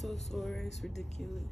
so sore. It's ridiculous.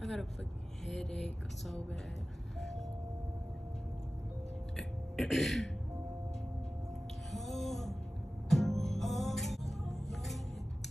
I got a fucking headache so bad.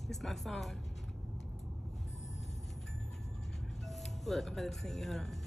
it's my song. Look, I'm about to sing it. Hold on.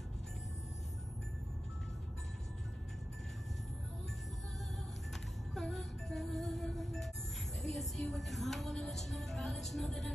I see you working hard. Wanna let you know, let you know that I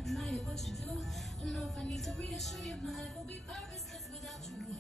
what you do. Don't know if I need to reassure you. My life will be purposeless without you.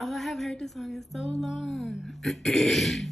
Oh, I haven't heard this song in so long.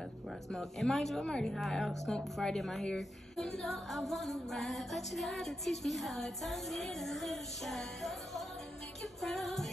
session before I smoke. And mind you, I'm already high. I smoked before I did my hair. You know I wanna ride, but you gotta teach me how. Times get a little shy. Don't wanna make you proud.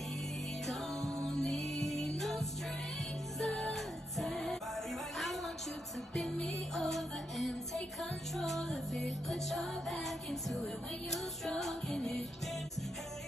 Don't need no strings attached. I want you to bend me over and take control of it. Put your back into it when you're stroking it. Don't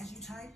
As you type,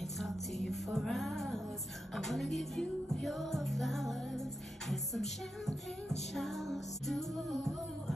and talk to you for hours. I wanna give you your flowers and some champagne showers. Do